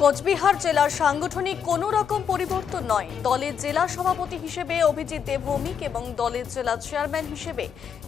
কোচবিহার জেলার সাংগঠনিক কোনো রকম পরিবর্তন নয়। দলের জেলা সভাপতি হিসেবে অভিজিৎ দেবভৌমিক এবং দলের জেলা চেয়ারম্যান হিসেবে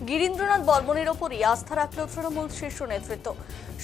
গিরীন্দ্রনাথ বর্মনের ওপরই আস্থা রাখল তৃণমূল শীর্ষ নেতৃত্ব।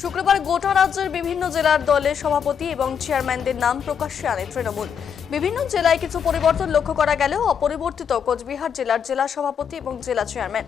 শুক্রবার গোটা রাজ্যের বিভিন্ন জেলার দলের সভাপতি এবং চেয়ারম্যানদের নাম প্রকাশ্যে আনে তৃণমূল। বিভিন্ন জেলায় কিছু পরিবর্তন লক্ষ্য করা গেলেও অপরিবর্তিত কোচবিহার জেলার জেলা সভাপতি এবং জেলা চেয়ারম্যান।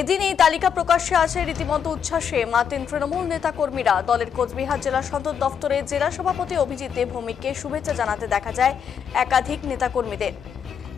এদিন এই তালিকা প্রকাশ্যে আসে রীতিমতো উচ্ছ্বাসে। মাতেন তৃণমূল নেতা কর্মীরা দলের কোচবিহার জেলা সদর দফতরে জেলা সভাপতি অভিজিৎ দেবভৌমিককে শুভেচ্ছা জানাতে দেখা যায় একাধিক নেতাকর্মীদের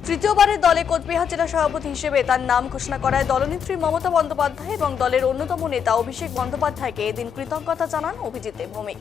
তৃতীয়বারের দলে কোচবিহার জেলা সভাপতি হিসেবে তার নাম ঘোষণা করায় দলনেত্রী মমতা বন্দ্যোপাধ্যায় এবং দলের অন্যতম নেতা অভিষেক বন্দ্যোপাধ্যায়কে এদিন কৃতজ্ঞতা জানান অভিজিৎ দেবভৌমিক।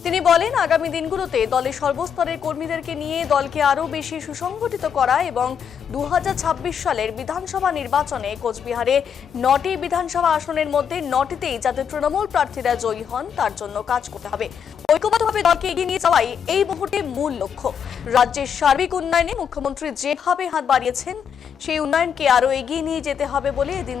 তিনি বলেন, আগামী দিনগুলোতে দলের সর্বস্তরের কর্মীদেরকে নিয়ে দলকে আরও বেশি সুসংগঠিত করা এবং দু হাজার ছাব্বিশ সালের বিধানসভা নির্বাচনে কোচবিহারে নটি বিধানসভা আসনের মধ্যে নটিতেই যাতে তৃণমূল প্রার্থীরা জয়ী হন, তার জন্য কাজ করতে হবে। ঐক্যবদ্ধভাবে দলকে এগিয়ে নিয়ে যাওয়াই এই মুহূর্তে মূল লক্ষ্য। রাজ্যের সার্বিক উন্নয়নে মুখ্যমন্ত্রী যেভাবে হাত বাড়িয়েছেন, সেই উন্নয়নকে আরও এগিয়ে নিয়ে যেতে হবে বলে এদিন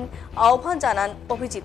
আহ্বান জানান অভিজিৎ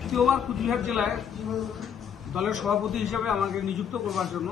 দ্বিতীয়বার কুচবিহার জেলায় দলের সভাপতি হিসাবে আমাকে নিযুক্ত করবার জন্য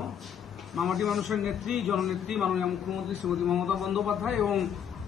মামাটি মানুষের নেত্রী, জননেত্রী মাননীয় মুখ্যমন্ত্রী শ্রীমতী মমতা বন্দ্যোপাধ্যায় এবং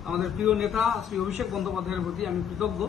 আমাদের প্রিয় নেতা শ্রী অভিষেক বন্দ্যোপাধ্যায়ের প্রতি আমি কৃতজ্ঞ।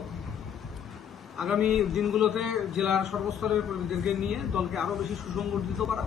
আগামী দিনগুলোতে জেলার সর্বস্তরের কর্মীদেরকে নিয়ে দলকে আরও বেশি সুসংগঠিত করা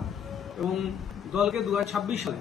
এবং দলকে দু হাজার ছাব্বিশ সালে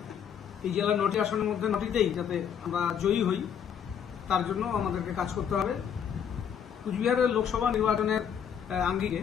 এই জেলার নটি আসনের মধ্যে নটিতেই যাতে আমরা জয়ী হই, তার জন্য আমাদেরকে কাজ করতে হবে। কুচবিহারের লোকসভা নির্বাচনের আঙ্গিকে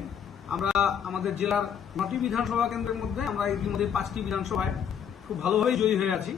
আমরা আমাদের জেলার নটি বিধানসভা কেন্দ্রের মধ্যে আমরা ইতিমধ্যে পাঁচটি বিধানসভায় খুব ভালোভাবেই জয়ী হয়ে আছি।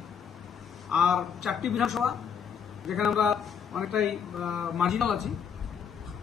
আর চারটি বিধানসভা, যেখানে আমরা অনেকটাই মার্জিনাল আছি,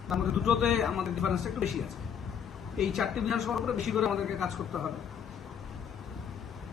তার মধ্যে দুটোতে আমাদের ডিফারেন্সটা একটু বেশি আছে। এই চারটি বিধানসভার উপরে বেশি করে আমাদেরকে কাজ করতে হবে।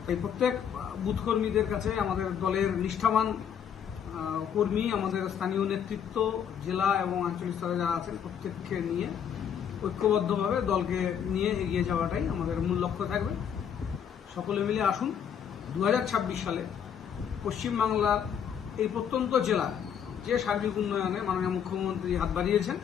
তাই প্রত্যেক বুথ কর্মীদের কাছে আমাদের দলের নিষ্ঠাবান কর্মী, আমাদের স্থানীয় নেতৃত্ব, জেলা এবং আঞ্চলিক স্তরে যারা আছেন, প্রত্যেককে নিয়ে ঐক্যবদ্ধভাবে দলকে নিয়ে এগিয়ে যাওয়াটাই আমাদের মূল লক্ষ্য থাকবে। সকলে মিলে আসুন। দু হাজার ছাব্বিশ সালে পশ্চিমবাংলার এই প্রত্যন্ত জেলা যে সার্বিক উন্নয়নে মাননীয় মুখ্যমন্ত্রী হাত বাড়িয়েছেন,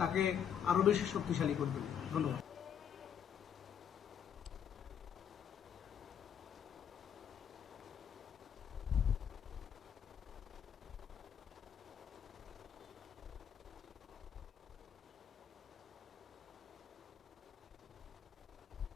তাকে আরও বেশি শক্তিশালী করবেন। ধন্যবাদ।